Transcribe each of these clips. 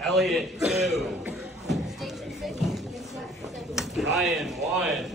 Elliot, two. Ryan, one.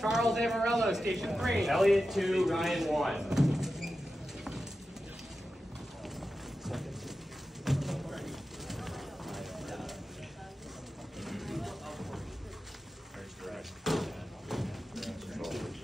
Charles Amarello, station three. Elliot, two. Ryan, one.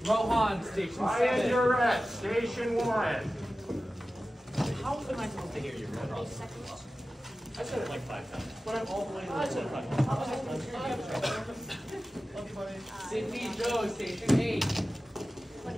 Rohan, station Ryan seven. Durrett, station one. How am I supposed to hear you? I said it like five times. But I'm all the way. I said it five times. Oh, Sydney Joe, station eight. I'm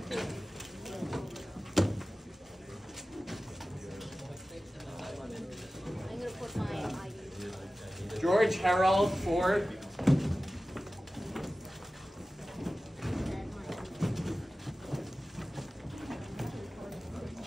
gonna put my ID. George Harold, four.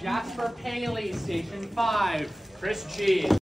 Jasper Paley, station five. Chris G.